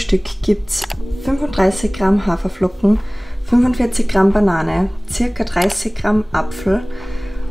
Frühstück gibt es 35 Gramm Haferflocken, 45 Gramm Banane, circa 30 Gramm Apfel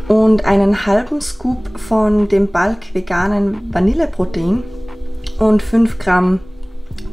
und einen halben Scoop von dem Balk veganen Vanilleprotein und 5 Gramm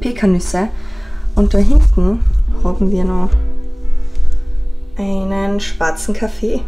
Pekannüsse. Und da hinten haben wir noch einen schwarzen Kaffee.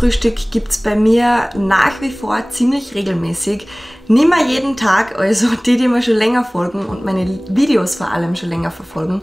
Frühstück gibt es bei mir nach wie vor ziemlich regelmäßig. Nicht mehr jeden Tag, also die, die mir schon länger folgen und meine Videos vor allem schon länger verfolgen,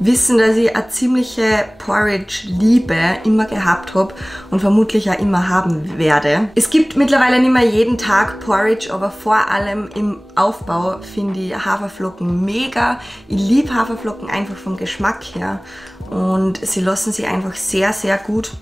wissen, dass ich eine ziemliche Porridge-Liebe immer gehabt habe und vermutlich auch immer haben werde. Es gibt mittlerweile nicht mehr jeden Tag Porridge, aber vor allem im Aufbau finde ich Haferflocken mega. Ich liebe Haferflocken einfach vom Geschmack her und sie lassen sich einfach sehr, sehr gut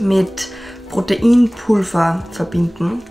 mit Proteinpulver verbinden,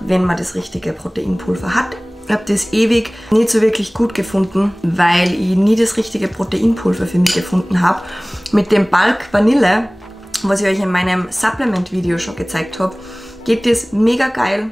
wenn man das richtige Proteinpulver hat. Ich habe das ewig nicht so wirklich gut gefunden, weil ich nie das richtige Proteinpulver für mich gefunden habe. Mit dem Bulk Vanille, was ich euch in meinem Supplement-Video schon gezeigt habe, geht das mega geil,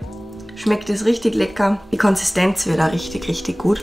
schmeckt es richtig lecker. Die Konsistenz wird auch richtig, richtig gut.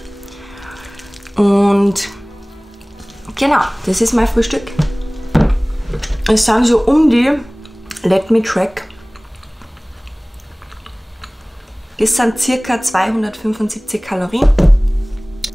Und genau, das ist mein Frühstück. Es sind so um die Let me track. Das sind circa 275 Kalorien.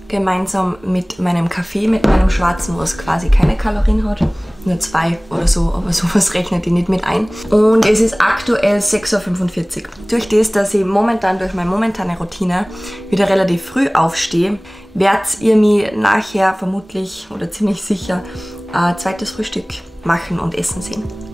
Gemeinsam mit meinem Kaffee, mit meinem schwarzen, was quasi keine Kalorien hat. Nur zwei oder so, aber sowas rechnet ich nicht mit ein. Und es ist aktuell 6.45 Uhr. Durch das, dass ich momentan durch meine momentane Routine wieder relativ früh aufstehe, werdet ihr mir nachher vermutlich oder ziemlich sicher ein zweites Frühstück machen und essen sehen.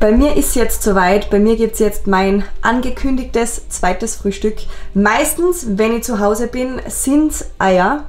Bei mir ist jetzt soweit. Bei mir gibt es jetzt mein angekündigtes zweites Frühstück. Meistens, wenn ich zu Hause bin, sind es Eier.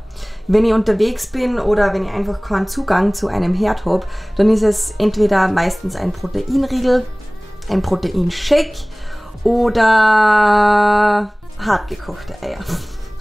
Wenn ich unterwegs bin oder wenn ich einfach keinen Zugang zu einem Herd habe, dann ist es entweder meistens ein Proteinriegel, ein Proteinshake oder hartgekochte Eier.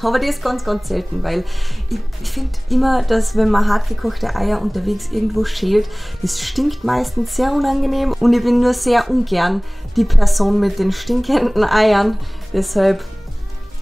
Aber das ist ganz, ganz selten, weil ich, ich finde immer, dass wenn man hartgekochte Eier unterwegs irgendwo schält, das stinkt meistens sehr unangenehm und ich bin nur sehr ungern die Person mit den stinkenden Eiern. Deshalb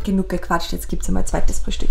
genug gequatscht, jetzt gibt es einmal zweites Frühstück.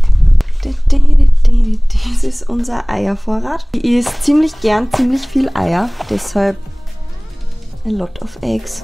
Das ist unser Eiervorrat. Ich isst ziemlich gern ziemlich viel Eier, deshalb a lot of eggs.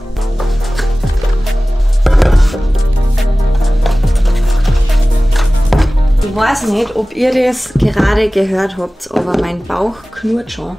Ich weiß nicht, ob ihr das gerade gehört habt, aber mein Bauch knurrt schon.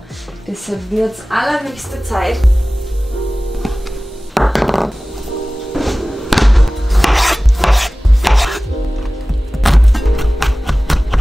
Deshalb wird es allerhöchste Zeit.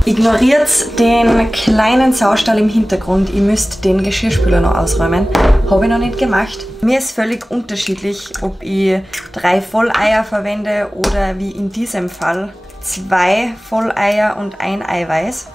Ignoriert den kleinen Saustall im Hintergrund. Ihr müsst den Geschirrspüler noch ausräumen. Habe ich noch nicht gemacht. Mir ist völlig unterschiedlich, ob ich drei Volleier verwende oder wie in diesem Fall zwei Volleier und ein Eiweiß.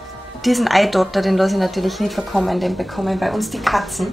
diesen Eidotter, den lasse ich natürlich nicht verkommen, den bekommen bei uns die Katzen.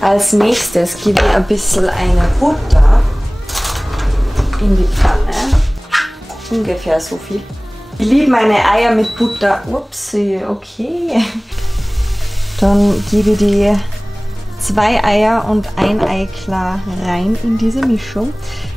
Als nächstes gebe ich ein bisschen eine Butter in die Pfanne. Ungefähr so viel. Ich liebe meine Eier mit Butter. Upsi, okay. Dann gebe ich die zwei Eier und ein Ei klar rein in diese Mischung.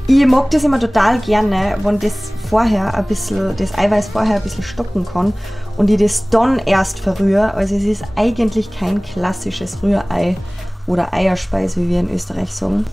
Ich mag das immer total gerne, wenn das vorher ein bisschen, das Eiweiß vorher ein bisschen stocken kann und ich das dann erst verrühre. Also es ist eigentlich kein klassisches Rührei oder Eierspeis, wie wir in Österreich sagen.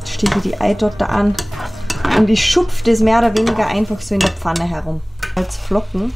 Jetzt steche ich die Eidotter an und ich schupfe das mehr oder weniger einfach so in der Pfanne herum. Als Flocken.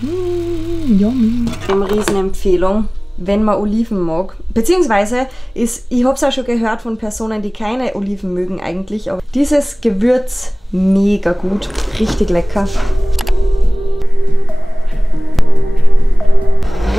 Mmh, yummy. Eine Riesenempfehlung wenn man Oliven mag. Beziehungsweise ist, ich habe es auch schon gehört von Personen, die keine Oliven mögen eigentlich, aber dieses Gewürz mega gut, richtig lecker.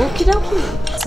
Okidoki.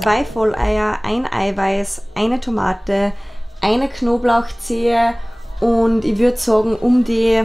Zwei Volleier, ein Eiweiß, eine Tomate, eine Knoblauchzehe und ich würde sagen um die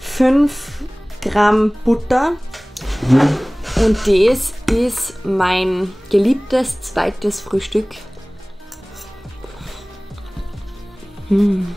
5 Gramm Butter. Mhm. Und das ist mein geliebtes zweites Frühstück. Hm.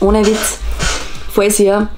Ohne Witz, falls ihr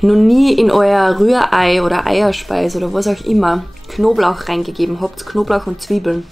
noch nie in euer Rührei oder Eierspeis oder was auch immer Knoblauch reingegeben habt, Knoblauch und Zwiebeln.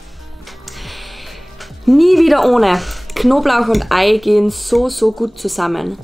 Nie wieder ohne. Knoblauch und Ei gehen so, so gut zusammen.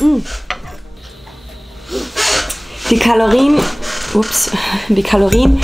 Mm. Die Kalorien ups, die Kalorien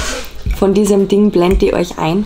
von diesem Ding blende ich euch ein.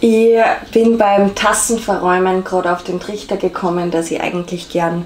Ich bin beim Tassenverräumen gerade auf den Trichter gekommen, dass ich eigentlich gern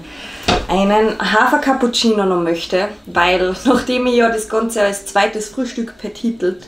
einen Hafer-Cappuccino noch möchte, weil nachdem ich ja das Ganze als zweites Frühstück betitelt,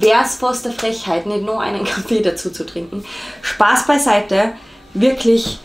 wäre es fast eine Frechheit, nicht nur einen Kaffee dazu zu trinken. Spaß beiseite, wirklich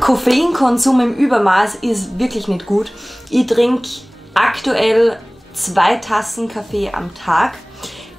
Koffeinkonsum im Übermaß ist wirklich nicht gut. Ich trinke aktuell zwei Tassen Kaffee am Tag.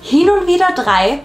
Hin und wieder drei,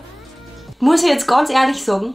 muss ich jetzt ganz ehrlich sagen.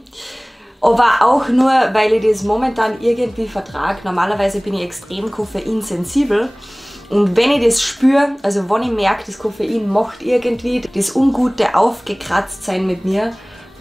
Aber auch nur, weil ich das momentan irgendwie vertrage. Normalerweise bin ich extrem koffeinsensibel. Und wenn ich das spüre, also wenn ich merke, das Koffein macht irgendwie das ungute Aufgekratztsein mit mir,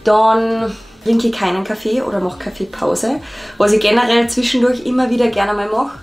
dann trinke keinen Kaffee oder mache Kaffeepause, was ich generell zwischendurch immer wieder gerne mal mache.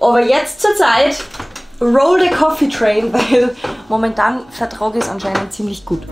Aber jetzt zur Zeit roll the coffee train, weil momentan vertrage ich es anscheinend ziemlich gut.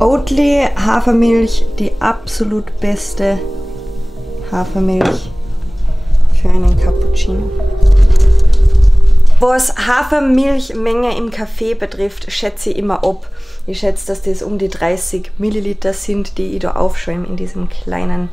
Oatly Hafermilch, die absolut beste Hafermilch für einen Cappuccino. Was Hafermilchmenge im Kaffee betrifft, schätze ich immer ab. Ich schätze, dass das um die 30 Milliliter sind, die ich da aufschäume in diesem kleinen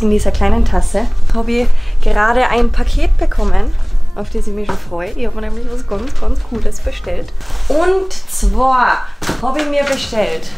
in dieser kleinen Tasse. Habe ich gerade ein Paket bekommen auf das ich mich schon freue. Ich habe mir nämlich was ganz, ganz Cooles bestellt. Und zwar habe ich mir bestellt.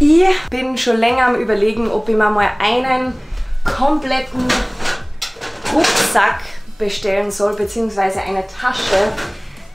Ich bin schon länger am überlegen, ob ich mir mal einen kompletten Rucksack bestellen soll, beziehungsweise eine Tasche,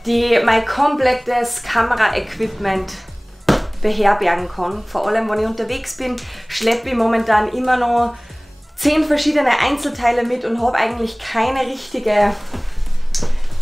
die mein komplettes Kameraequipment beherbergen kann. Vor allem, wenn ich unterwegs bin, schleppe ich momentan immer noch zehn verschiedene Einzelteile mit und habe eigentlich keine richtige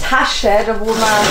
Tasche, da wo man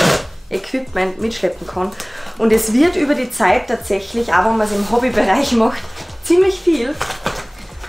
Equipment mitschleppen kann. Und es wird über die Zeit tatsächlich, auch wenn man es im Hobbybereich macht, ziemlich viel,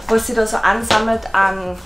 was sich da so ansammelt an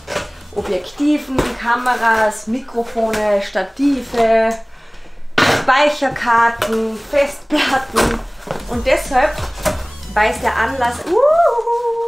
Objektiven, Kameras, Mikrofone, Stative, Speicherkarten, Festplatten. Und deshalb weiß der Anlass, uh,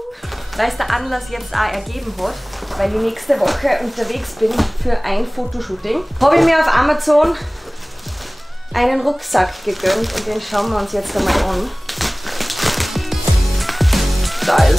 weil es der Anlass jetzt auch ergeben hat, weil ich nächste Woche unterwegs bin für ein Fotoshooting, habe ich mir auf Amazon einen Rucksack gegönnt und den schauen wir uns jetzt einmal an. Geil.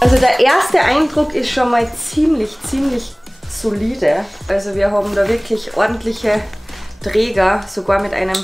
Also der erste Eindruck ist schon mal ziemlich, ziemlich solide. Also wir haben da wirklich ordentliche Träger, sogar mit einem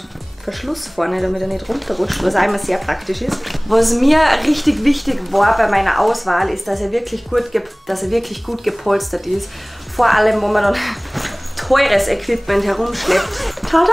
Verschluss vorne, damit er nicht runterrutscht, was auch immer sehr praktisch ist. Was mir richtig wichtig war bei meiner Auswahl, ist, dass er wirklich gut, dass er wirklich gut gepolstert ist. Vor allem, wo man dann teures Equipment herumschleppt. Tada!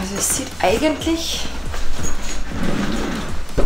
Also es sieht eigentlich...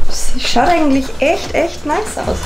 Es schaut eigentlich echt, echt nice aus.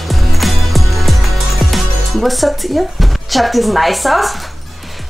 Was sagt ihr? Schaut das nice aus?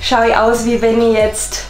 Schaue ich aus, wie wenn ich jetzt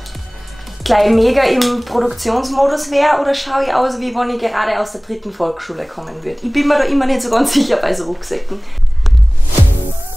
gleich mega im Produktionsmodus wäre oder schaue ich aus, wie wenn ich gerade aus der dritten Volksschule kommen würde? Ich bin mir da immer nicht so ganz sicher bei so Rucksäcken.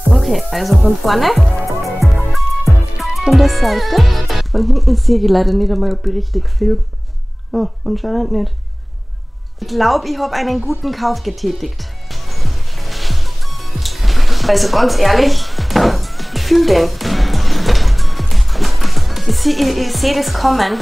Okay, also von vorne, von der Seite. Von hinten sehe ich leider nicht einmal, ob ich richtig filme. Oh, anscheinend nicht. Ich glaube, ich habe einen guten Kauf getätigt. Also ganz ehrlich, ich fühle den. Ich sehe ich, ich seh das kommen.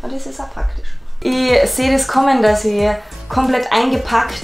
Und das ist auch praktisch. Ich sehe das kommen, dass ich komplett eingepackt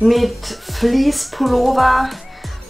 mit Fleece-Pullover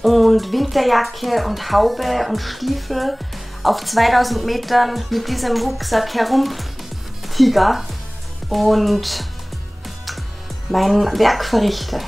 und Winterjacke und Haube und Stiefel auf 2000 Metern mit diesem Rucksack herumtiger und mein Werk verrichte.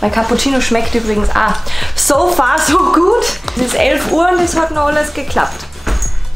Mein Cappuccino schmeckt übrigens auch. So far, so gut. Es ist 11 Uhr und es hat noch alles geklappt.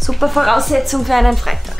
Super Voraussetzung für einen Freitag.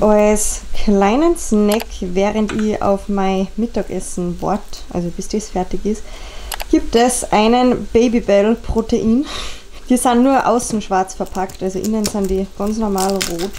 Als kleinen Snack, während ich auf mein Mittagessen warte, also bis das fertig ist, gibt es einen Babybell Protein. Die sind nur außen schwarz verpackt, also innen sind die ganz normal rot,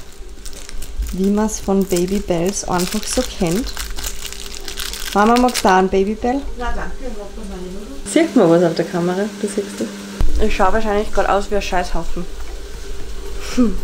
wie man es von Babybells einfach so kennt. Mama, magst du auch einen Babybell? Nein, danke. Sieht man was auf der Kamera? Du siehst das. Ich schaue wahrscheinlich gerade aus wie ein Scheißhaufen. Hm.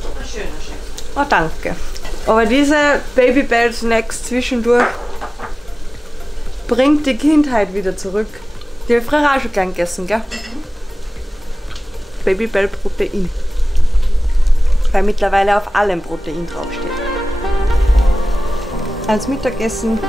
Oh, danke. Aber diese Babybell Snacks zwischendurch bringt die Kindheit wieder zurück. Die habe ich früher auch schon gern gegessen, gell? Babybell Protein. Weil mittlerweile auf allem Protein draufsteht. Als Mittagessen.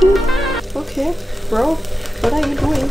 okay, Bro, what are you doing?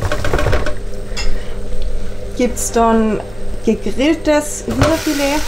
Gibt's dann gegrilltes Hühnerfilet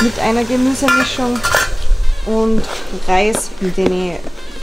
mit einer Gemüsemischung und Reis, den ich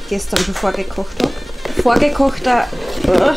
gestern schon vorgekocht habe. Vorgekochter, uh,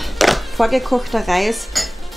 vorgekochter Reis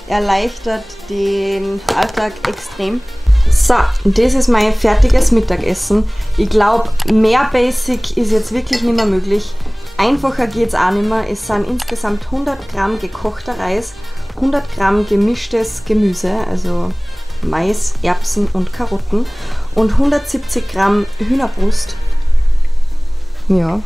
erleichtert den Alltag extrem. So, das ist mein fertiges Mittagessen. Ich glaube, mehr Basic ist jetzt wirklich nicht mehr möglich. Einfacher geht es auch nicht mehr. Es sind insgesamt 100 Gramm gekochter Reis, 100 Gramm gemischtes Gemüse, also Mais, Erbsen und Karotten und 170 Gramm Hühnerbrust. Ja,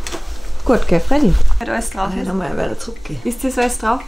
gut, gell, Freddy? Hat alles drauf? Ich mal weiter zurückgehen. Ist das alles drauf?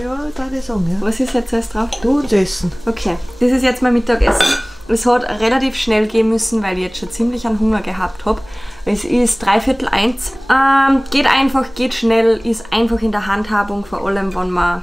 Ja, da ich sagen, ja. Was ist jetzt alles drauf? Du und Essen. Okay, das ist jetzt mein Mittagessen. Es hat relativ schnell gehen müssen, weil ich jetzt schon ziemlich an Hunger gehabt habe. Es ist dreiviertel eins. Ähm, geht einfach, geht schnell, ist einfach in der Handhabung, vor allem wenn man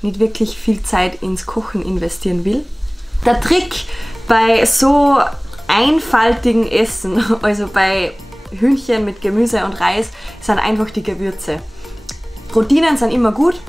nicht wirklich viel Zeit ins Kochen investieren will. Der Trick bei so einfaltigen Essen, also bei Hühnchen mit Gemüse und Reis, sind einfach die Gewürze. Routinen sind immer gut,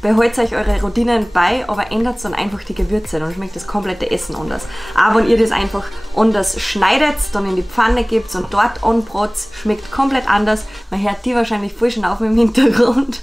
behaltet euch eure Routinen bei, aber ändert dann einfach die Gewürze, dann schmeckt das komplette Essen anders. Aber wenn ihr das einfach anders schneidet, dann in die Pfanne gebt und dort anbrotzt, schmeckt komplett anders. Man hört die wahrscheinlich voll schon auf im Hintergrund.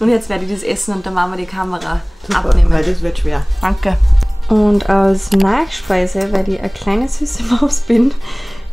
Und jetzt werde ich das essen und dann machen wir die Kamera Super, abnehmen. Weil das wird schwer. Danke. Und als Nachspeise, weil ich eine kleine süße Maus bin,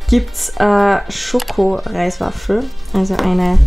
gibt es äh, Schoko-Reiswaffel. Also eine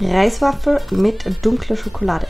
Reiswaffel mit dunkler Schokolade.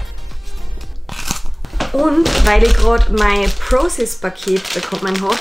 Und weil ich gerade mein Process-Paket bekommen habe,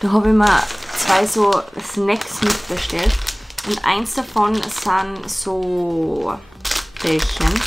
da habe ich mir zwei so Snacks mitbestellt. Und eins davon sind so Bällchen.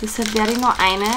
Deshalb werde ich noch eine,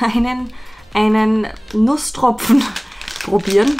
einen einen Nusstropfen probieren.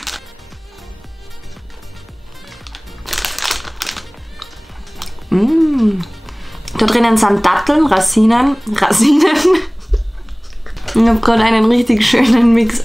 Mmh. Da drinnen sind Datteln, Rosinen, Rosinen. Ich habe gerade einen richtig schönen Mix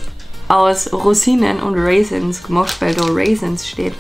aus Rosinen und Raisins gemacht, weil da Raisins steht.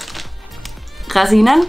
Rosinen,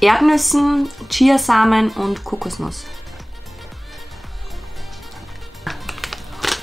Erdnüssen, Chiasamen und Kokosnuss.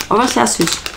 Aber sehr süß.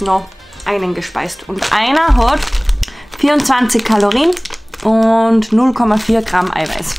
Noch einen gespeist. Und einer hat 24 Kalorien und 0,4 Gramm Eiweiß.